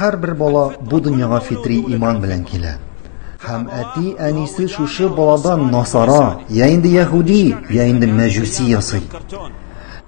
Һәрбер бала бу дөньяга фитри иман белән килә. Һәм әти әнисе шушы баладан насара, я инде яһуди, я инде мәҗүси ясый.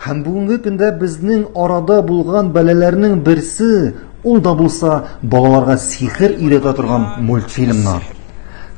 Һәм бүгенге көндә безнең арада булган бәлаләрнең берсе ул да булса балаларга сихер өйрәтә торган мультфильмнар.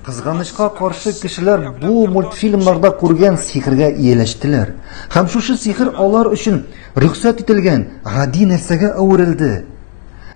Кызганычка каршы кешеләр бу мультфильмнарда күргән сихергә ияләштеләр. Һәм шушы сихер алар өчен рөхсәт ителгән гади нәрсәгә әверелде.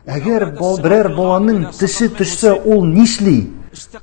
Әгәр бал берәр баланың теше төшсә, ул нишли?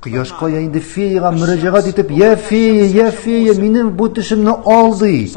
Я инде феяга мөрәҗәгать итеп, "Я фея, я фея, минем бу тешемне алды."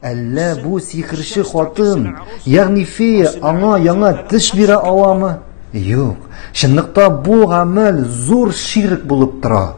Әллә бу сихерче хатын, ягъни фея аңа яңа теш бирә аламы? Юк. Чынлыкта бу гамәл зур ширк булып тора.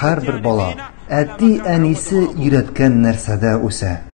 Һәрбер бала әти әнисе өйрәткән нәрсәдә үсә.